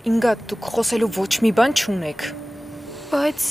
Ինգա, դուք խոսելու ոչ մի բան չունեք։ Բայց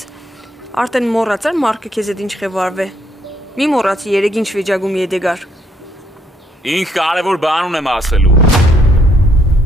արդեն մոռացար Մարկը քեզ հետ ինչ խեվարվե։ Մի մոռացի երեք ինչ վիճակում եդեգար։ Ինք կարևոր բան ունեմ ասելու։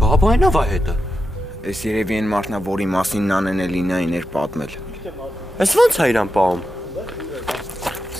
Բաբայնով է հետը։ Էս երևի այն մարդնա, որի մասին նանեն Էլինային էր պատմել։ Այս ո՞նց է իրան պահում։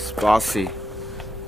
Սպասի։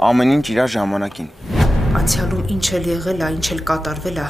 Ամեն ինչ իր ժամանակին։ Անցյալում ինչ էլ եղել է, ինչ էլ կատարվել է։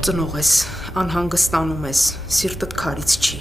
Ծնող ես, անհանգստանում ես, սիրտդ քարից չի։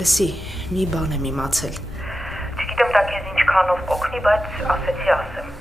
Լսի, մի բան եմ իմացել։ Չգիտեմ դա քեզ ինչքանով կօգնի, բայց ասեցի ասեմ։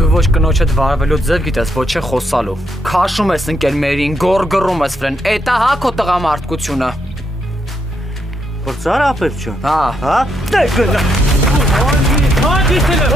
Դու ոչ կնոջդ վարվելու ձև գիտես, ոչ է խոսալու։ Քաշում ես ընկերներին, գորգռում ես վրեն։ Էտա հա քո տղամարդկությունը։ Փորձար ապեր չո։ Հա։ Հա։ Դե գնա։ Հա, դիտելը։